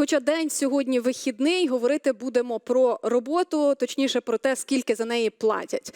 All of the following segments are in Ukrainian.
хоча день сьогодні вихідний, говорити будемо про роботу, точніше про те, скільки за неї платять.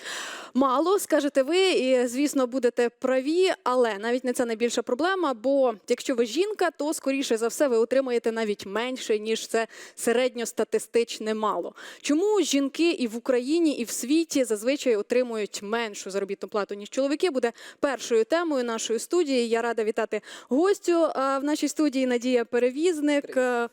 Мало скажете ви, і звісно, будете праві, але навіть не це найбільша проблема. Бо якщо ви жінка, то скоріше за все ви отримаєте навіть менше ніж це середньостатистичне мало. Чому жінки і в Україні, і в світі зазвичай отримують меншу заробітну плату ніж чоловіки? Буде першою темою нашої студії. Я рада вітати гостю в нашій студії Надія Перевізник. Е,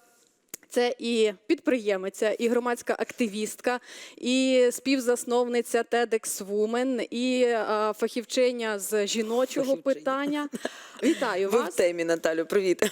Це і підприємиця, і громадська активістка, і співзасновниця TEDx Women, і е, фахівчиня з жіночого Фахівчиня. питання. Вітаю Ви в темі, Наталю, привіт.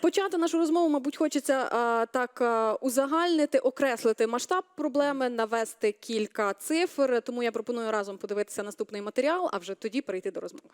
Почати нашу розмову, мабуть, хочеться так узагальнити, окреслити масштаб проблеми, навести кілька цифр. Тому я пропоную разом подивитися наступний матеріал, а вже тоді перейти до розмови.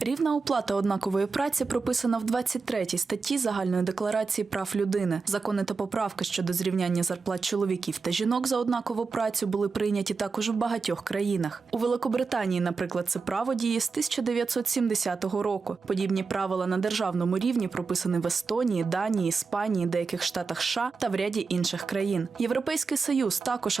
Рівна оплата однакової праці прописана в 23 статті загальної декларації прав людини. Закони та поправки щодо зрівняння зарплат чоловіків та жінок за однакову працю були прийняті також в багатьох країнах. У Великобританії, наприклад, це право діє з 1970 року. Подібні правила на державному рівні прописані в Естонії, Данії, Іспанії, деяких штатах США та в ряді інших країн. Європейський союз також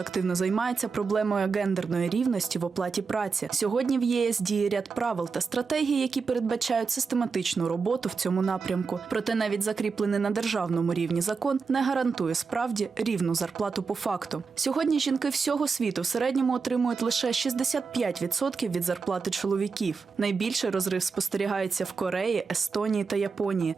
активно займається проблемою гендерної рівності в оплаті праці. Сьогодні в ЄС діє ряд правил та стратегій, які передбачають систематичну роботу в цьому напрямку. Проте навіть закріплений на державному рівні закон не гарантує справді рівну зарплату по факту. Сьогодні жінки всього світу в середньому отримують лише 65% від зарплати чоловіків. Найбільший розрив спостерігається в Кореї, Естонії та Японії.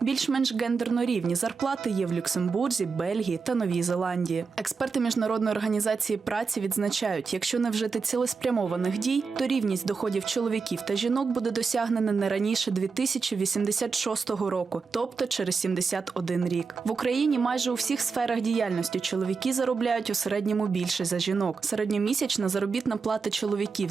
Більш-менш гендерно рівні зарплати є в Люксембурзі, Бельгії та Новій Зеландії. Експерти міжнародної організації праці відзначають, якщо не вжити цілеспрямованих дій, то рівність доходів чоловіків та жінок буде досягнена не раніше 2086 року, тобто через 71 рік. В Україні майже у всіх сферах діяльності чоловіки заробляють у середньому більше за жінок. Середньомісячна заробітна плата чоловіків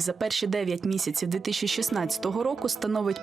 за перші 9 місяців 2016 року становить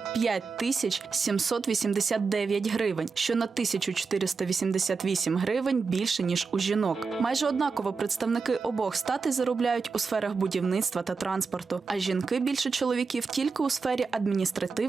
5789 гривень, що на 1488 гривень більше ніж у жінок. Майже однаково представники обох статей заробляють у сферах будівництва та транспорту, а жінки більше чоловіків тільки у сфері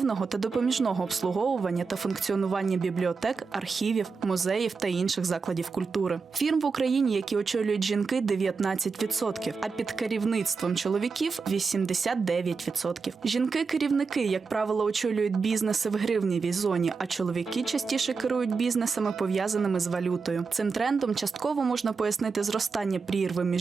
адміністративного та допоміжного обслуговування та функціонування бібліотек, архівів, музеїв та інших закладів культури. Фірм в Україні, які очолюють жінки, 19%, а під керівництвом чоловіків 89%. Жінки-керівники, як правило, очолюють бізнеси в гривнівій зоні, а чоловіки частіше керують бізнесами, пов'язаними з валютою. Цим трендом частково можна пояснити зростання прірви між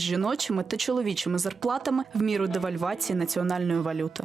жіночими та чоловічими зарплатами в міру девальвації національної валюти.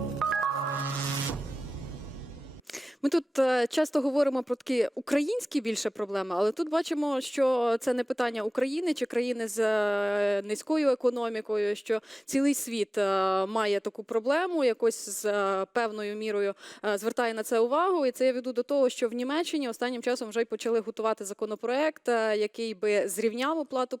Ми тут е, часто говоримо про такі українські більше проблеми, але тут бачимо, що це не питання України чи країни з е, низькою економікою, що цілий світ е, має таку проблему, якось з певною мірою звертає на це увагу. І це я веду до того, що в Німеччині останнім часом вже й почали готувати законопроект, який би зрівняв оплату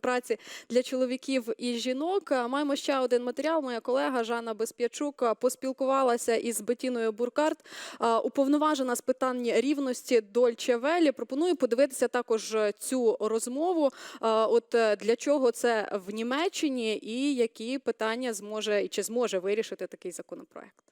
праці для чоловіків і жінок. Маємо ще один матеріал. Моя колега Жанна Безп'ячук поспілкувалася із Бетіною Буркарт, уповноважена з питань рівності Дольче Велі. Пропоную подивитися також е, цю розмову. От е, для чого це в Німеччині, і які питання зможе і чи зможе вирішити такий законопроект.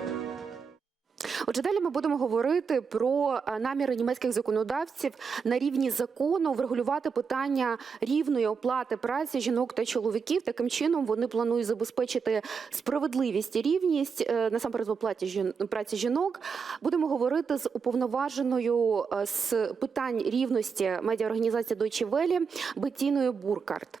Отже, далі ми будемо говорити про е, наміри німецьких законодавців на рівні закону врегулювати питання рівної оплати праці жінок та чоловіків. Таким чином вони планують забезпечити справедливість і рівність е, насамперед в оплаті праці жінок. Будемо говорити з уповноваженою е, з питань рівності медіаорганізації Deutsche Welle Бетіною Буркарт.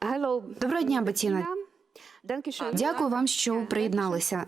Hello, Доброго дня, Бетіна. Дякую вам, що приєдналися.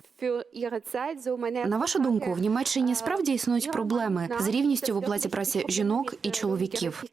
На вашу думку, в Німеччині справді існують проблеми з рівністю в оплаті праці жінок і чоловіків.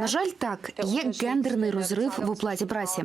На жаль, так. Є гендерний розрив в оплаті праці.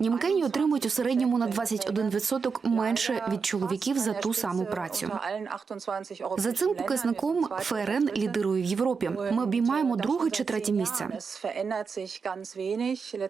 Німки отримують у середньому на 21% менше від чоловіків за ту саму працю. За цим показником ФРН лідирує в Європі. Ми обіймаємо друге чи третє місце.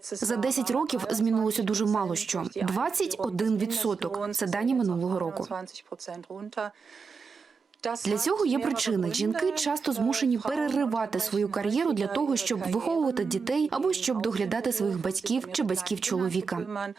За 10 років змінилося дуже мало що. 21% – це дані минулого року. Для цього є причини. Жінки часто змушені переривати свою кар'єру для того, щоб виховувати дітей або щоб доглядати своїх батьків чи батьків чоловіка.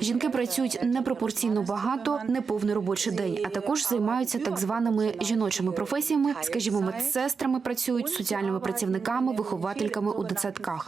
Жінки працюють непропорційно багато, неповний робочий день, а також займаються так званими жіночими професіями, скажімо, медсестрами працюють, соціальними працівниками, виховательками у дитсадках.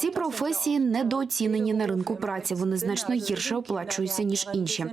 Ці професії недооцінені на ринку праці. Вони значно гірше оплачуються ніж інші.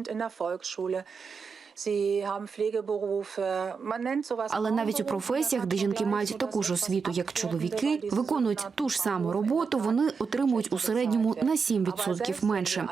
Але навіть у професіях, де жінки мають таку ж освіту, як чоловіки, виконують ту ж саму роботу, вони отримують у середньому на 7% менше.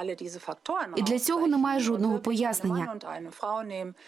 І для цього немає жодного пояснення.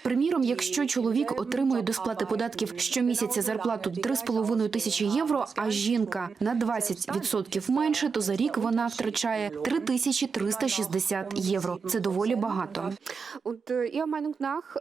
Приміром, якщо чоловік отримує до сплати податків щомісяця зарплату 3,5 тисячі євро, а жінка на 20% менше, то за рік вона втрачає 3360 євро. Це доволі багато.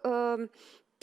Äh, äh,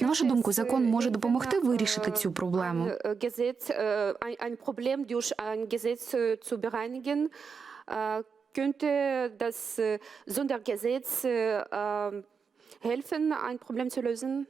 На вашу думку, закон може допомогти вирішити цю проблему? äh, äh, äh, äh, könnte das äh, Sondergesetz äh, äh, helfen, ein Problem zu lösen?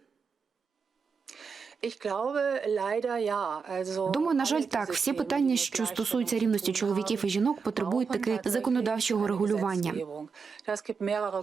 Думаю, на жаль, так. Всі питання, що стосуються рівності чоловіків і жінок, потребують таки законодавчого регулювання.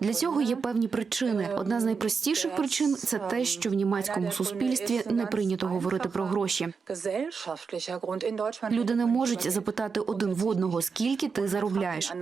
Для цього є певні причини. Одна з найпростіших причин це те, що в німецькому суспільстві не прийнято говорити про гроші. Люди не можуть запитати один в одного, скільки ти заробляєш.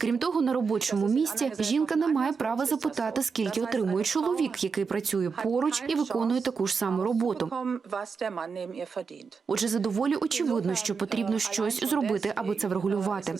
Крім того, на робочому місці жінка не має права запитати, скільки отримує чоловік, який працює поруч і виконує таку ж саму роботу. Отже, за доволі очевидно, що потрібно щось зробити, аби це врегулювати.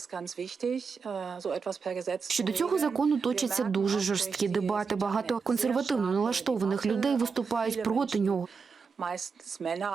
Щодо цього закону точаться дуже жорсткі дебати. Багато консервативно налаштованих людей виступають проти нього.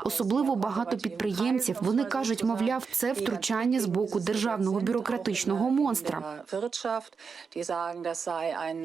Особливо багато підприємців. Вони кажуть, мовляв, це втручання з боку державного бюрократичного монстра.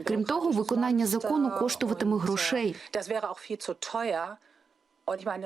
Крім того, виконання закону коштуватиме грошей.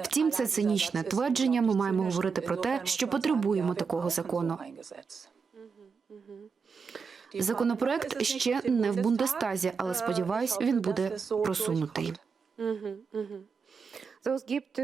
Втім, це цинічне твердження. Ми маємо говорити про те, що потребуємо такого закону. Законопроект ще не в Бундестазі, але сподіваюсь, він буде просунутий.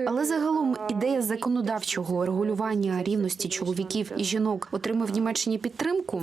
Але загалом ідея законодавчого регулювання рівності чоловіків і жінок отримав в Німеччині підтримку.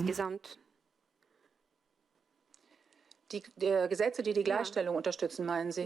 Die äh, Gesetze, die die Gleichstellung unterstützen, meinen Sie?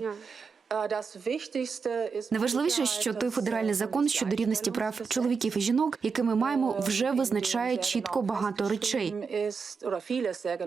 Äh, ist Найважливіше, що той федеральний закон щодо рівності прав чоловіків і жінок, який ми маємо, вже визначає чітко багато речей.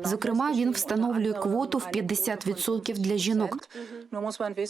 Зокрема, він встановлює квоту в 50% для жінок.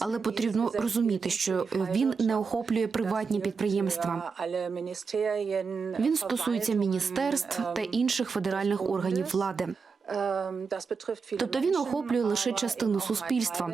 Але потрібно розуміти, що він не охоплює приватні підприємства. Він стосується міністерств та інших федеральних органів влади. Тобто він охоплює лише частину суспільства.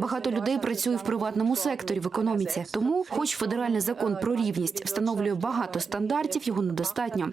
Багато людей працює в приватному секторі в економіці. Тому, хоч федеральний закон про рівність встановлює багато стандартів, його недостатньо.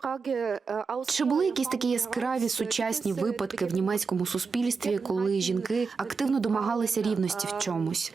Frage äh, aus Чи були якісь такі яскраві сучасні випадки в німецькому суспільстві, коли жінки активно домагалися рівності в чомусь?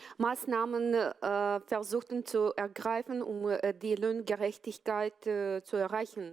Um die Lohngerechtigkeit äh, zu erreichen?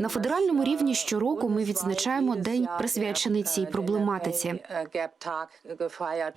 На федеральному рівні щороку ми відзначаємо день, присвячений цій проблематиці.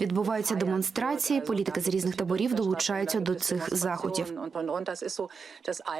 Відбуваються демонстрації, політики з різних таборів долучаються до цих заходів.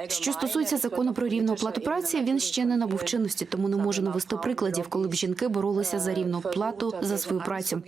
Що стосується закону про рівну оплату праці, він ще не набув чинності, тому не можу навести прикладів, коли б жінки боролися за рівну плату за свою працю.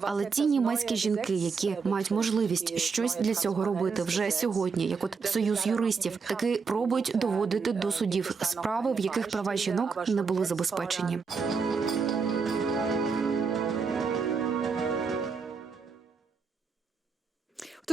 Але ті німецькі жінки, які мають можливість щось для цього робити вже сьогодні, як от союз юристів, таки пробують доводити до судів справи, в яких права жінок не були забезпечені.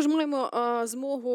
Тож маємо змогу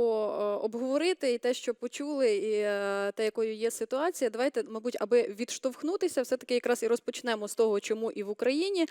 обговорити і те, що почули, і е, те, якою є ситуація. Давайте, мабуть, аби відштовхнутися, все-таки якраз і розпочнемо з того, чому і в Україні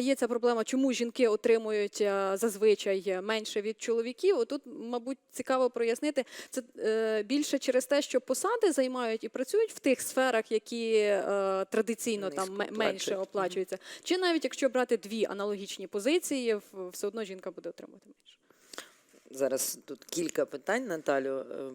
є ця проблема, чому жінки отримують е, зазвичай менше від чоловіків. Отут, мабуть, цікаво прояснити це е, більше через те, що посади займають і працюють в тих сферах, які традиційно там менше оплачуються. Чи навіть якщо брати дві аналогічні позиції, все одно жінка буде отримувати менше. Зараз тут кілька питань, Наталю. Е,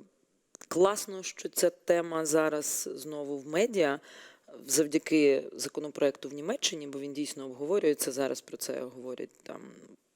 Класно, що ця тема зараз знову в медіа. Завдяки законопроекту в Німеччині, бо він дійсно обговорюється. Зараз про це говорять там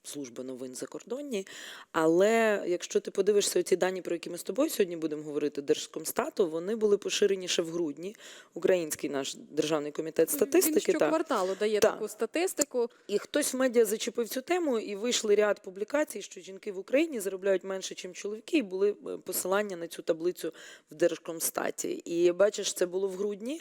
служби новин закордонні. Але якщо ти подивишся ці дані, про які ми з тобою сьогодні будемо говорити, Держкомстату, вони були поширені ще в грудні. Український наш державний комітет Він статистики. так. щокварталу дає Так. таку статистику. І хтось в медіа зачепив цю тему, і вийшли ряд публікацій, що жінки в Україні заробляють менше, ніж чоловіки, і були е, посилання на цю таблицю в Держкомстаті. І бачиш, це було в грудні,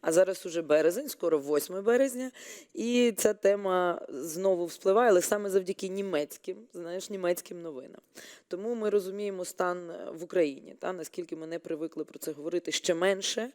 а зараз уже березень, скоро 8 березня. І ця тема знову вспливає, але саме завдяки німецьким, знаєш, німецьким новинам. Тому ми розуміємо стан е, в Україні, та наскільки ми не привикли про це говорити ще менше,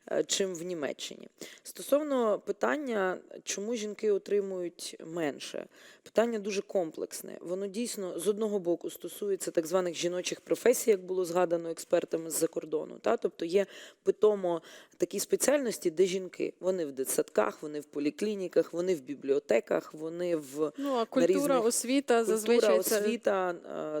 чим в Німеччині. Стосовно питання, чому жінки отримують менше, питання дуже комплексне. Воно дійсно з одного боку стосується так званих жіночих професій, як було згадано експертами з-за кордону. Та? Тобто є питомо такі спеціальності, де жінки вони в дитсадках, вони в поліклініках, вони в бібліотеках, вони в Ну а культура, різних- освіта Культура, зазвичай це освіта, е,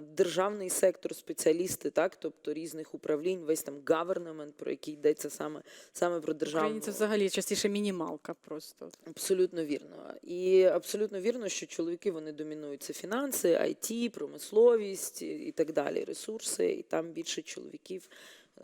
державний сектор, спеціалісти, так, тобто різних управлінь, весь там government, про який йдеться саме, саме про державну. Україні це взагалі частіше мінімалка просто. Абсолютно вірно. І абсолютно вірно, що чоловіки вони домінують це фінанси, IT, промисловість і так далі, ресурси, і там більше чоловіків.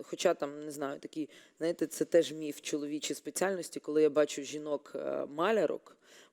Хоча там не знаю, такі, знаєте, це теж міф чоловічі спеціальності, коли я бачу жінок е,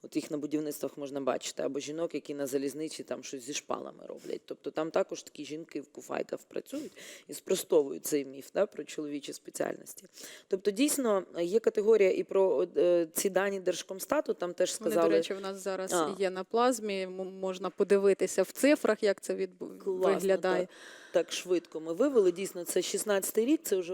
от їх на будівництвах можна бачити, або жінок, які на залізниці там щось зі шпалами роблять. Тобто там також такі жінки в куфайках працюють і спростовують цей міф да, про чоловічі спеціальності. Тобто, дійсно є категорія і про е, ці дані Держкомстату, там теж Вони, до речі, в нас зараз А. є на плазмі. Можна подивитися в цифрах, як це відбу... Класно, виглядає. Так, так швидко ми вивели. Дійсно, це 16-й рік, це вже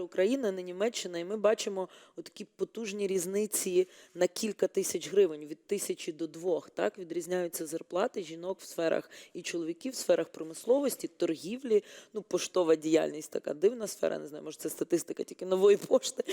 Україна, не Німеччина, і ми бачимо такі потужні різниці на кілька тисяч гривень, від тисячі до двох. Так відрізняються зарплати жінок в сферах і чоловіків в сферах промисловості, торгівлі, ну поштова діяльність така дивна сфера. Не знаю, може це статистика тільки нової пошти,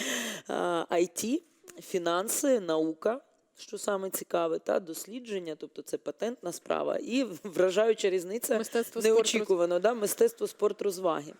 а, IT, фінанси, наука. Що саме цікаве, та дослідження, тобто це патентна справа, і вражаюча різниця Мистецтво неочікувано, да? мистецтво, спорт, розваги.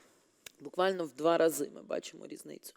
Буквально в два рази ми бачимо різницю.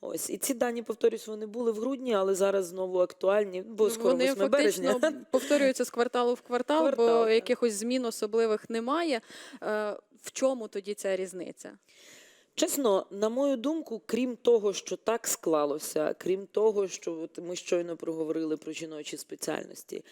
Ось і ці дані, повторюсь, вони були в грудні, але зараз знову актуальні, бо скоро Вони 8 березня. фактично повторюються з кварталу в квартал, Квартал, бо так. якихось змін особливих немає. Е, В чому тоді ця різниця? Чесно, на мою думку, крім того, що так склалося, крім того, що ми щойно проговорили про жіночі спеціальності,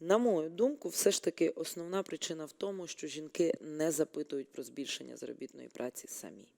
на мою думку, все ж таки основна причина в тому, що жінки не запитують про збільшення заробітної праці самі.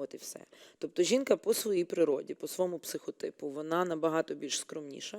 От і все. Тобто жінка по своїй природі, по своєму психотипу, вона набагато більш скромніша,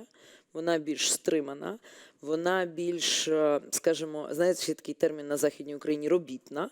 вона більш стримана, вона більш, е, скажімо, знаєте, ще такий термін на Західній Україні робітна,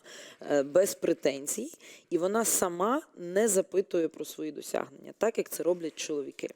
е, без претензій, і вона сама не запитує про свої досягнення, так як це роблять чоловіки.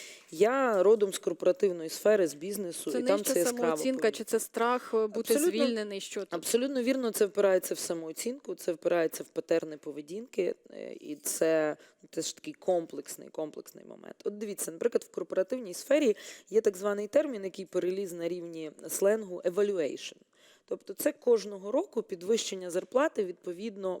Я родом з корпоративної сфери, з бізнесу, Це і там це яскраво. самооцінка, чи це страх е, бути Абсолютно. звільнений? Що тут? Абсолютно вірно, це впирається в самооцінку, це впирається в патерни поведінки, і це теж такий комплексний, комплексний момент. От дивіться, наприклад, в корпоративній сфері є так званий термін, який переліз на рівні сленгу evaluation. Тобто це кожного року підвищення зарплати, відповідно,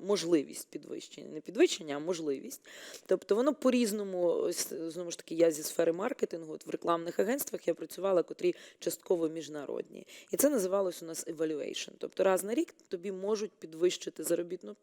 можливість підвищення. Не підвищення, а можливість. Тобто воно по-різному, знову ж таки, я зі сфери маркетингу, от в рекламних агентствах я працювала, котрі частково міжнародні. І це називалось у нас evaluation. Тобто раз на рік тобі можуть підвищити заробітну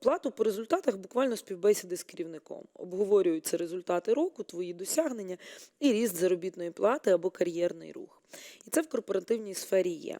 плату по результатах буквально співбесіди з керівником. Обговорюються результати року, твої досягнення і ріст заробітної плати або кар'єрний рух. І це в корпоративній сфері є.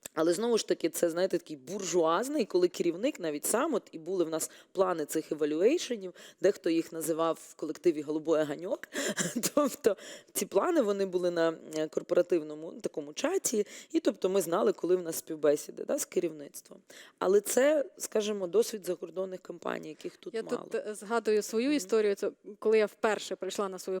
Але знову ж таки, це знаєте, такий буржуазний, коли керівник навіть сам от і були в нас плани цих евалюейшенів, дехто їх називав в колективі голубой ганьок. Тобто ці плани вони були на е, корпоративному такому чаті, і тобто ми знали, коли в нас співбесіди да, з керівництвом. Але це, скажімо, досвід закордонних компаній, яких тут Я мало. тут е, згадую свою історію. Це коли я вперше прийшла на свою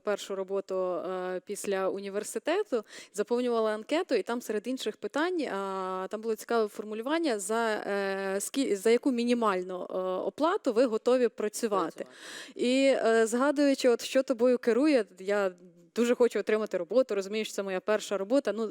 першу роботу е, після університету, заповнювала анкету, і там серед інших питань е, там було цікаве формулювання за, е, за яку мінімальну е, оплату ви готові працювати. І е, згадуючи, от що тобою керує, я дуже хочу отримати роботу, розумію, що це моя перша робота. Ну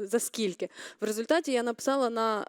за скільки? В результаті я написала на,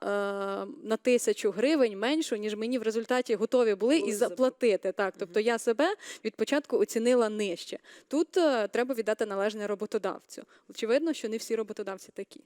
на тисячу гривень меншу, ніж мені в результаті готові були Були і заплатити. Так, тобто я себе від початку оцінила нижче. Тут треба віддати належне роботодавцю. Очевидно, що не всі роботодавці такі.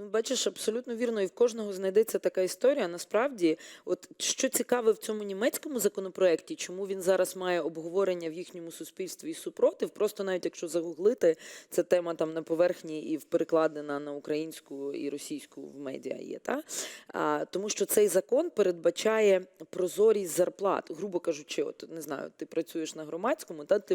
Ну, бачиш, абсолютно вірно, і в кожного знайдеться така історія. Насправді, от що цікаве в цьому німецькому законопроекті, чому він зараз має обговорення в їхньому суспільстві і супротив, просто навіть якщо загуглити, ця тема там на поверхні і перекладена на українську і російську в медіа є. Та? А, тому що цей закон передбачає прозорість зарплат, грубо кажучи, от не знаю, ти працюєш на громадському, та ти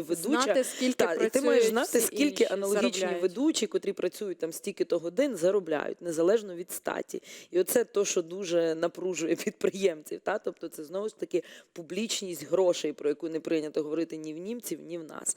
ведуча. Знати, скільки Так, і ти маєш знати, скільки аналогічні заробляють. ведучі, котрі працюють там стільки-то годин, заробляють незалежно від статі. І оце то, що дуже напружує підприємців. Та? Тобто це знову ж таки публічність грошей, про яку не прийнято говорити ні в німців, ні в нас.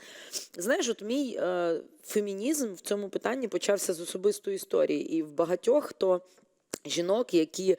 Знаєш, от мій е, фемінізм в цьому питанні почався з особистої історії. І в багатьох хто жінок, які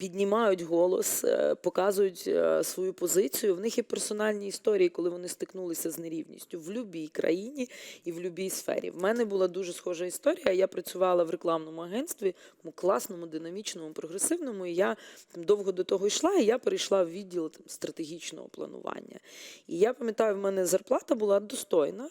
піднімають голос, е, показують е, свою позицію. В них є персональні історії, коли вони стикнулися з нерівністю в будь-якій країні і в будь-якій сфері. В мене була дуже схожа історія. Я працювала в рекламному агентстві, класному, динамічному, прогресивному. І я там довго до того йшла, і я перейшла в відділ там, стратегічного планування. І я пам'ятаю, в мене зарплата була достойна.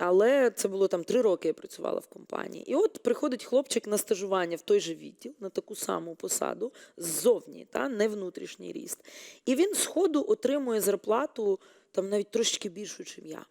Але це було там три роки я працювала в компанії. І от приходить хлопчик на стажування в той же відділ, на таку саму посаду, ззовні, та, не внутрішній ріст. І він сходу отримує зарплату там навіть трошки більшу, ніж я.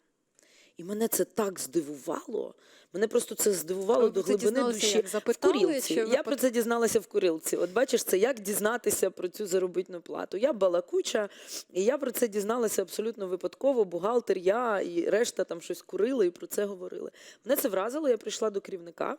І мене це так здивувало. Мене просто це здивувало А до глибини душі. як? В курілці. Я ви про це дізналася в курилці. От бачиш, це як дізнатися про цю заробітну плату. Я балакуча, і я про це дізналася абсолютно випадково. Бухгалтер, я і решта там щось курили і про це говорили. Мене це вразило. Я прийшла до керівника.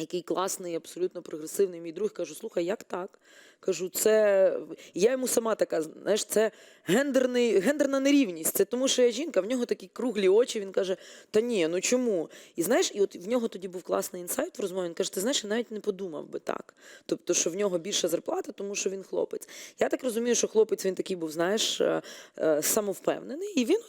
Який класний, абсолютно прогресивний мій друг, кажу, слухай, як так? Кажу, це я йому сама така, знаєш, це гендерний, гендерна нерівність. Це тому, що я жінка, в нього такі круглі очі. Він каже: Та ні, ну чому? І знаєш, і от в нього тоді був класний інсайт в розмові. Він каже: Ти знаєш, я навіть не подумав би так. Тобто, що в нього більша зарплата, тому що він хлопець. Я так розумію, що хлопець він такий був, знаєш, е, е, самовпевнений, і він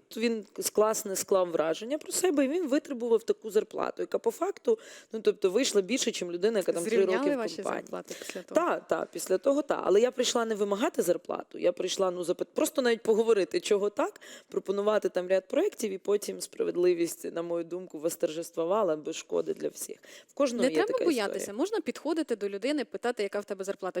от він класне склав враження про себе, і він витребував таку зарплату, яка по факту, ну тобто, вийшла більше, ніж людина, яка там три роки в ваші компанії. зарплати після того? Так, так, після того так. Але я прийшла не вимагати зарплату. Я прийшла ну запит, просто навіть поговорити, чого так, пропонувати там ряд проєктів, і потім справедливість, на мою думку, восторжествувала без шкоди для всіх. В кожного Не є треба така боятися. історія. Можна підходити до людини, питати, яка в тебе зарплата.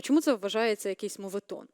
Чому це вважається якийсь моветон?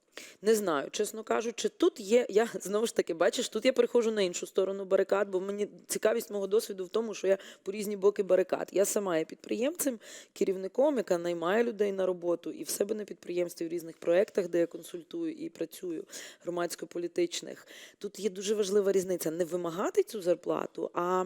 Не знаю, чесно кажучи, тут є. Я знову ж таки бачиш, тут я приходжу на іншу сторону барикад, бо мені цікавість мого досвіду в тому, що я по різні боки барикад. Я сама є підприємцем, керівником, яка наймає людей на роботу і в себе на підприємстві в різних проєктах, де я консультую і працюю громадсько-політичних. Тут є дуже важлива різниця не вимагати цю зарплату, а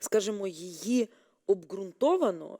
скажімо, її обґрунтовано.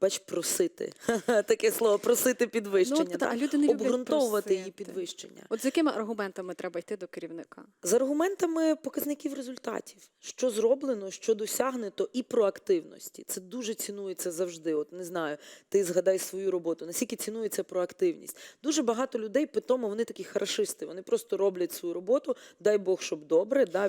Бач, просити таке слово, просити підвищення. Ну, от, так? а люди не обґрунтовувати її підвищення. От з якими аргументами треба йти до керівника? З аргументами показників результатів, що зроблено, що досягнуто, і проактивності. Це дуже цінується завжди. От не знаю, ти згадай свою роботу. Наскільки цінується проактивність? Дуже багато людей питомо, вони такі харашисти. Вони просто роблять свою роботу. Дай Бог, щоб добре, да,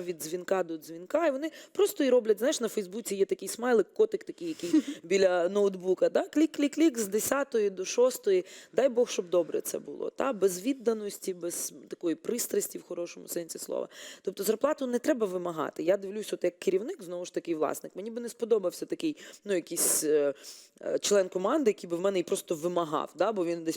від дзвінка до дзвінка. І вони просто і роблять. Знаєш, на Фейсбуці є такий смайлик, котик такий, який біля ноутбука. Да? Клік-клік-клік з 10 до 6. Дай Бог, щоб добре це було. Та? Без відданості, без такої пристрасті в хорошому сенсі слова. Тобто зарплату не треба вимагати. Я дивлюсь, от як керівник, знову ж таки, власник. Мені би не сподобався такий, ну, якийсь е, е, член команди, який би в мене і просто вимагав, да? бо він десь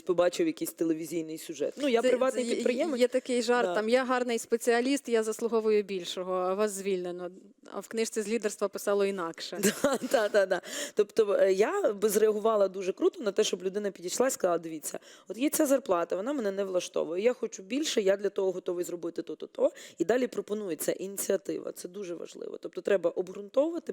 побачив якийсь телевізійний сюжет. Ну, я Це- приватний це підприємець. Є такий жарт, Да. там я гарний спеціаліст, я заслуговую більшого, а вас звільнено. А в книжці з лідерства писало інакше. Да, да, да, да. Тобто е, я би зреагувала дуже круто на те, щоб людина підійшла і сказала: дивіться, от є ця зарплата, вона мене не влаштовує. Я хочу більше, я для того готовий зробити то, то. І далі пропонується ініціатива. Це дуже важливо. Тобто треба обґрунтовувати,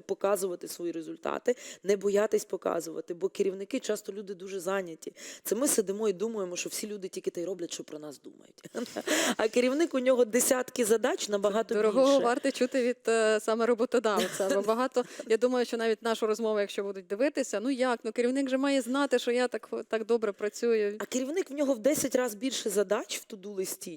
показувати свої результати, не боятись показувати, бо керівники часто люди дуже зайняті. Це ми сидимо і думаємо, що всі люди тільки те й роблять, що про нас думають. А керівник у нього десятки задач набагато Дорогого більше. варто чути від е, саме роботодавця. Бо багато, я думаю, що навіть нашу розмову, якщо будуть дивитися, ну як, ну Ну керівник же має знати, що я так, так добре працюю. А керівник в нього в 10 разів більше задач в туду листі,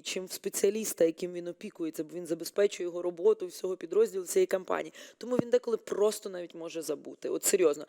чим в спеціаліста, яким він опікується, бо він забезпечує його роботу всього підрозділу цієї кампанії. Тому він деколи просто навіть може забути. От серйозно,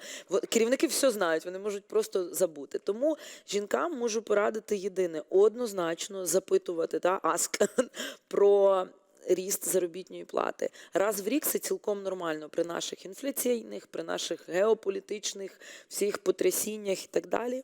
керівники все знають, вони можуть просто забути. Тому жінкам можу порадити єдине однозначно запитувати та ask про. Ріст заробітної плати раз в рік це цілком нормально при наших інфляційних, при наших геополітичних всіх потрясіннях і так далі.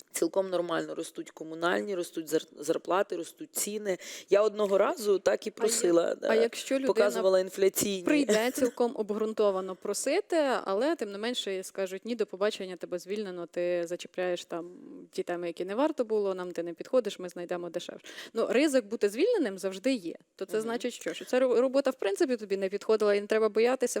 Цілком нормально ростуть комунальні, ростуть зарплати, ростуть ціни. Я одного разу так і просила, А да, якщо людина показувала інфляційні. прийде цілком обґрунтовано просити, але тим не менше скажуть ні, до побачення, тебе звільнено, ти зачіпляєш там ті теми, які не варто було, нам ти не підходиш, ми знайдемо дешевше. Ну, ризик бути звільненим завжди є. То це Мгм. значить, що? що ця робота в принципі тобі не підходила, і не треба боятися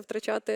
втрачати.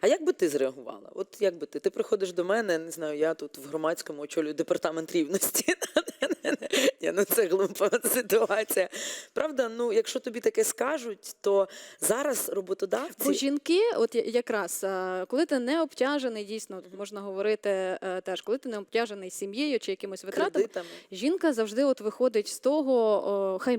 А як би ти зреагувала? От як би ти? Ти приходиш до мене, не знаю, я тут в громадському очолюю департамент рівності. Ні, ну це глупа ситуація. Правда, ну якщо тобі таке скажуть, то зараз роботодавці Бо жінки, от якраз коли ти не обтяжений, дійсно тут можна говорити е, теж, коли ти не обтяжений сім'єю чи якимось витратами, кредитами. Жінка завжди от виходить з того, о, хай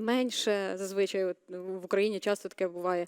менше зазвичай от, в Україні часто таке буває.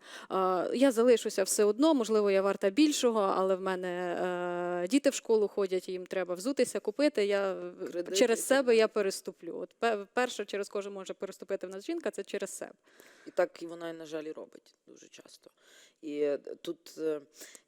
Я залишуся все одно, можливо, я варта більшого, але в мене е, діти в школу ходять, їм треба взутися, купити. Я Кредити через себе я переступлю. От перше, через кого може переступити в нас жінка, це через себе. І так вона, на жаль, і робить дуже часто. І тут е,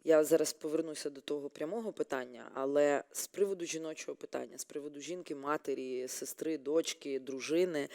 я зараз повернуся до того прямого питання, але з приводу жіночого питання, з приводу жінки, матері, сестри, дочки, дружини,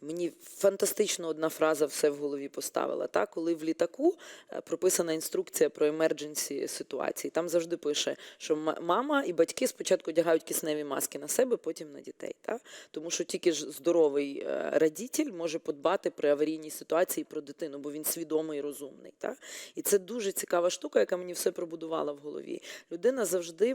мені фантастично одна фраза все в голові поставила. Та? Коли в літаку е, прописана інструкція про емердженсі ситуації, там завжди пише, що мама і батьки спочатку одягають кисневі маски на себе, потім на дітей. Та? Тому що тільки ж здоровий е, радітель може подбати при аварійній ситуації про дитину, бо він свідомий і розумний. Та? І це дуже цікава штука, яка мені все пробудувала в голові. Людина завжди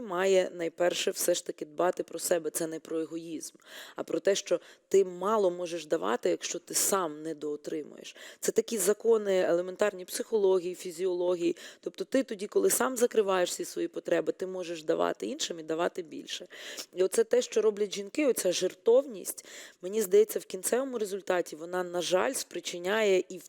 має найперше все ж таки дбати про себе. Це не про егоїзм, а про те, що ти мало можеш давати, якщо ти сам не доотримуєш. Це такі закони елементарні психології, фізіології. Тобто, ти тоді, коли сам закриваєш всі свої потреби, ти можеш давати іншим і давати більше. І оце те, що роблять жінки, оця жертовність, мені здається, в кінцевому результаті вона, на жаль, спричиняє і в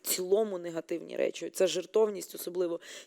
цілому негативні речі. Ця жертовність, особливо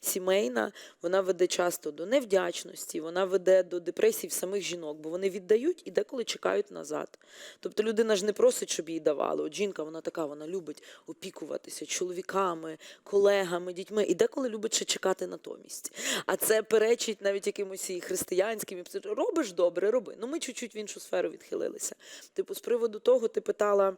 сімейна, вона веде часто до невдячності, вона веде до депресій в самих жінок, бо вони віддають і деколи чекають назад. Тобто людина ж не просить, щоб їй давали. От жінка, вона така, вона любить опікуватися чоловіками, колегами, дітьми, і деколи любить ще чекати натомість. А це перечить навіть якимось і християнським. і Робиш добре, роби. Ну ми чуть-чуть в іншу сферу відхилилися. Типу, з приводу того, ти питала,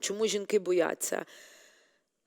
чому жінки бояться.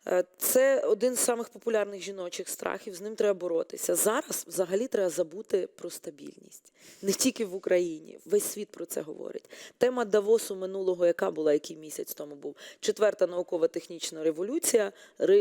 Е, Це один з самих популярних жіночих страхів. З ним треба боротися. Зараз взагалі треба забути про стабільність. Не тільки в Україні, весь світ про це говорить. Тема Давосу минулого, яка була, який місяць тому був. Четверта наукова-технічна революція,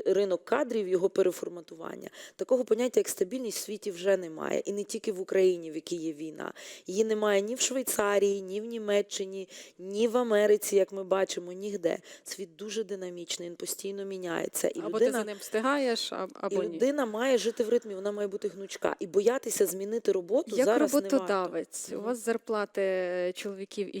ринок кадрів, його переформатування. Такого поняття, як стабільність в світі вже немає. І не тільки в Україні, в якій є війна. Її немає ні в Швейцарії, ні в Німеччині, ні в Америці, як ми бачимо, нігде. Світ дуже динамічний, він постійно міняється. І або ти за ним встигаєш, а- і або ні. людина має жити в ритмі, вона має бути гнучка. І боятися змінити роботу Як зараз не роботодавець, варто. у вас зарплати чоловіків і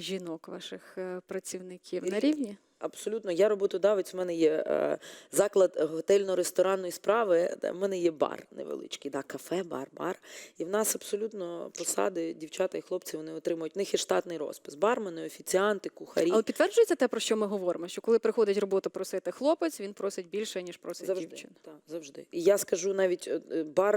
жінок, ваших е, працівників на Рівні. рівні? Абсолютно, я роботодавець. У мене є е, заклад готельно-ресторанної справи. де В мене є бар невеличкий, да, кафе, бар, бар. І в нас абсолютно посади, дівчата і хлопці вони отримують. В них є штатний розпис: бармени, офіціанти, кухарі. Але підтверджується те, про що ми говоримо, що коли приходить роботу просити хлопець, він просить більше, ніж просить Завжди, дівчина. так, завжди. І я скажу навіть е, е, бар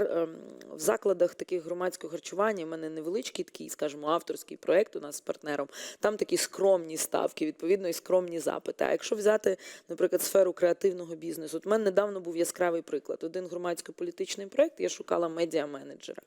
ем, в закладах таких громадського харчування. У мене невеличкий такий, скажімо, авторський проект у нас з партнером. Там такі скромні ставки, відповідно, і скромні запити. А якщо взяти, наприклад, сферу креативного бізнесу, от у мене недавно був яскравий приклад. Один громадсько-політичний проект, я шукала медіа-менеджера.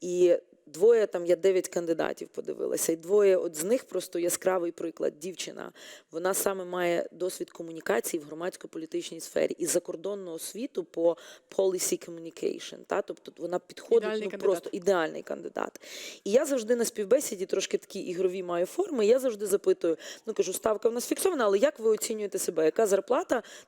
І двоє там я дев'ять кандидатів подивилася, і двоє от з них просто яскравий приклад. Дівчина, вона саме має досвід комунікації в громадсько-політичній сфері і закордонну освіту по policy communication. Та? Тобто вона підходить Ідеальний ну, кандидат. просто ідеальний кандидат. І я завжди на співбесіді трошки такі ігрові маю форми. Я завжди запитую: ну кажу, ставка в нас фіксована, але як ви оцінюєте себе? Яка зарплата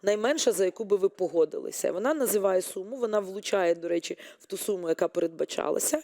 найменша, за яку би ви погодилися? Вона називає суму, вона влучає, до речі, в ту суму, яка передбачалася.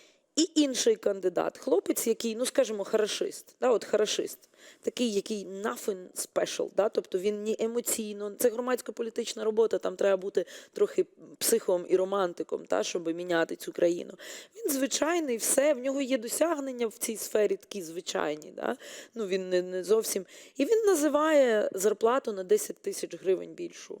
І інший кандидат, хлопець, який, ну скажімо, хорошист, да, от хорошист, такий, який nothing special, да, тобто він ні емоційно, це громадсько-політична робота, там треба бути трохи психом і романтиком, та, щоб міняти цю країну. Він звичайний, все, в нього є досягнення в цій сфері такі звичайні. Да? Ну, він не, не зовсім. І він називає зарплату на 10 тисяч гривень більшу.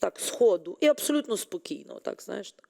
Так, сходу. І абсолютно спокійно, так, знаєш, так.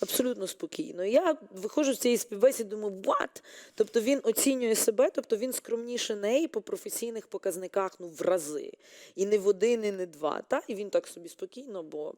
Абсолютно спокійно. Я виходжу з цієї співбесіди, думаю, what? Тобто він оцінює себе, тобто він скромніше неї по професійних показниках ну, в рази. І не в один, і не два. Та? І він так собі спокійно, бо.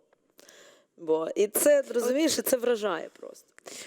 Бо і це розумієш, це вражає просто.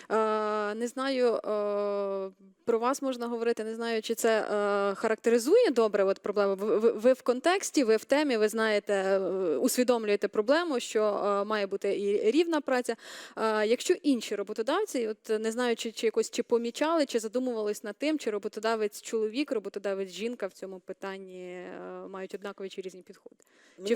Е, Не знаю, е, про вас можна говорити, не знаю, чи це е, характеризує добре от проблему. Ви, ви- в контексті, ви в темі, ви знаєте, е, усвідомлюєте проблему, що е, має бути і рівна праця. Е, Якщо інші роботодавці, от не знаю, чи, чи якось чи помічали, чи задумувались над тим, чи роботодавець чоловік, роботодавець жінка в цьому питанні е, мають однакові чи різні підходи. Чи Мені-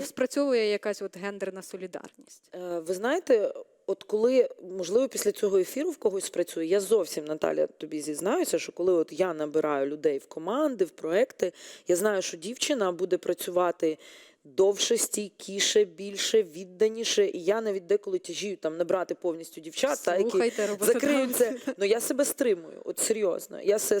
спрацьовує якась от гендерна солідарність? Е, Ви знаєте, от коли, можливо, після цього ефіру в когось спрацює, я зовсім, Наталя, тобі зізнаюся, що коли от я набираю людей в команди, в проекти, я знаю, що дівчина буде працювати довше, стійкіше, більше, відданіше. І я навіть деколи тяжію там набрати повністю дівчат, та, які Слухайте, закриються. Ну я себе стримую, от серйозно. Я себе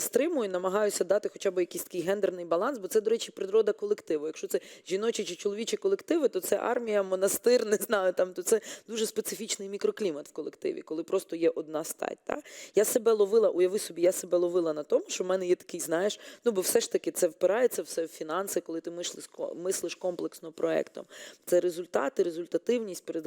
стримую, намагаюся дати хоча б якийсь такий гендерний баланс, бо це, до речі, природа колективу. Якщо це жіночі чи чоловічі колективи, то це армія, монастир, не знаю, там то це дуже специфічний мікроклімат в колективі, коли просто є одна стать. Та? Я себе ловила, уяви собі, я себе ловила на тому, що в мене є такий, знаєш, ну бо все ж таки це впирається все в фінанси, коли ти мислиш, мислиш комплексно проектом. Це результати, результативність перед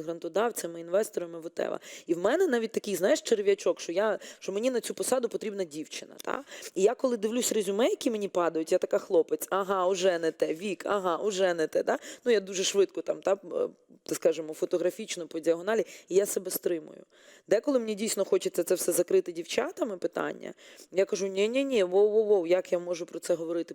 грантодавцями, інвесторами, вотева. І в мене навіть такий, знаєш, черв'ячок, що я що мені на цю посаду потрібна дівчина. Та? І я коли дивлюсь резюме, які мені падають, я така хлопець, ага, уже не те, вік, ага, уже не те. Да? Ну я дуже швидко там, та, е, так скажемо, фотографічно по діагоналі, і я себе стримую. Деколи мені дійсно хочеться це все закрити дівчатами питання. Я кажу: ні, ні, ні, воу, воу, воу, як я можу про це говорити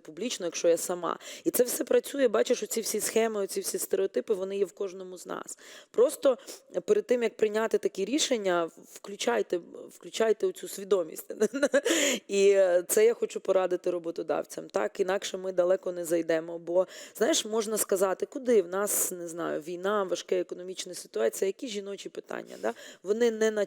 публічно, якщо я сама. І це все працює. Бачиш, оці всі схеми, оці всі стереотипи, вони є в кожному з нас. Просто перед тим як прийняти такі рішення, включайте, включайте оцю свідомість. І е, це я хочу порадити роботодавцям. Так, інакше ми далеко не зайдемо. Бо знаєш, можна сказати, куди в нас не знаю, війна, важка економічна ситуація, які жіночі питання? Да? Вони не на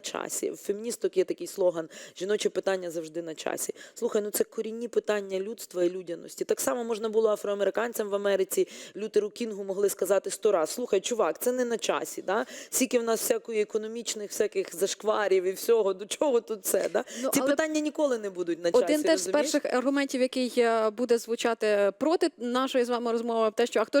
часі. В феміністок є такий слоган: жіночі питання завжди на часі. Слухай, ну це корінні питання людства і людяності. Так само можна було афроамериканцям в Америці, Лютеру Кінгу могли сказати сто раз: слухай, чувак, це не на часі. Да? Скільки в нас всякої економічних всяких зашкварів і всього, до чого тут це? Да? Ну, Ці але питання ніколи не будуть на часі. Один теж з перших аргументів, який е, буде звучати проти нашої з вами розмови, те, що а хто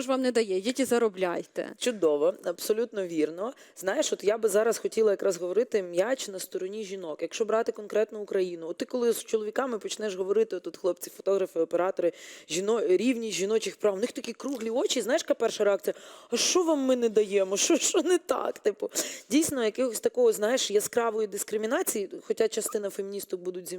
ж вам не дає, йдіть і заробляйте. Чудово, абсолютно вірно. Знаєш, от я би зараз хотіла якраз говорити м'яч на стороні жінок. Якщо брати конкретну Україну, от ти коли з чоловіками почнеш говорити, тут хлопці, фотографи, оператори, жіно, рівність жіночих прав, у них такі круглі очі. Знаєш, яка перша реакція? А що вам ми не даємо? Що, що не так? Типу, дійсно, якогось такого, знаєш, яскравої дискримінації, хоча частина феміністок будуть зі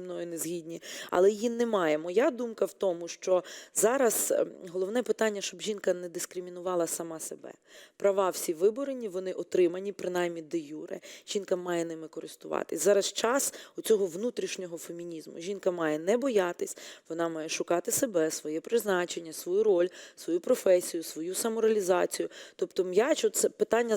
мною не згідні, але її немає. Моя думка в тому, що зараз ем, головне питання, щоб жінка не дискримінувала сама себе. Права всі виборені, вони отримані, принаймні де юре. Жінка має ними користуватись. Зараз час у цього внутрішнього фемінізму. Жінка має не боятись, вона має шукати себе, своє призначення, свою роль, свою професію, свою самореалізацію. Тобто, м'яч, це питання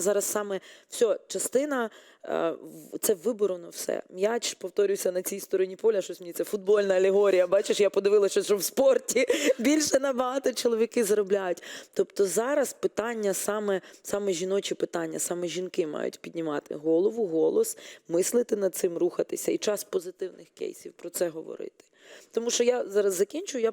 зараз саме все, частина. е, Це виборено все. М'яч, повторюся, на цій стороні поля, щось мені це футбольна алегорія. Бачиш, я подивилася, що в спорті більше набагато чоловіки заробляють. Тобто зараз питання саме, саме жіночі питання, саме жінки мають піднімати голову, голос, мислити над цим, рухатися. І час позитивних кейсів про це говорити. Тому що я зараз закінчу, я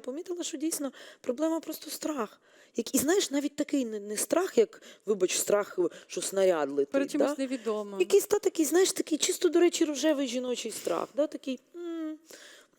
помітила, що дійсно проблема просто страх. Як, і знаєш, навіть такий не, не страх, як, вибач, страх, що снаряд летить. Перед чимось да? невідомим. Якийсь та такий, знаєш, такий чисто, до речі, рожевий жіночий страх. Да? Такий, «М, м,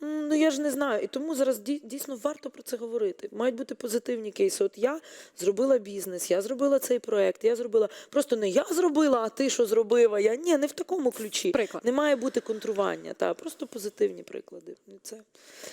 ну я ж не знаю. І тому зараз дій- дійсно варто про це говорити. Мають бути позитивні кейси. От я зробила бізнес, я зробила цей проект, я зробила. Просто не я зробила, а ти що зробила. Я ні, не в такому ключі. Приклад. Не має бути контрування, та просто позитивні приклади. Це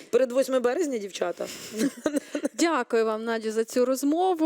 перед 8 березня, дівчата. Дякую вам, Наді, за цю розмову,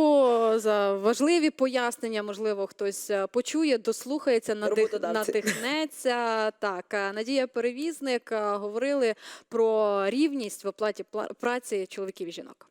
за важливі пояснення. Можливо, хтось е, почує, дослухається, надих, надихнеться. Так, е, Надія Перевізник е, говорили про рівність в оплаті пла- праці чоловіків і жінок.